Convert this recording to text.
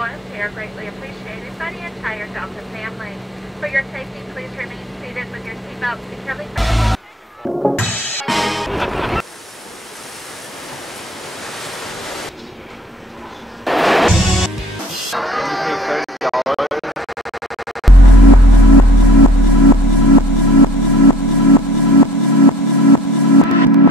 loyalty care greatly appreciated by the entire Delta family. For your safety, please remain seated with your seatbelt securely fastened.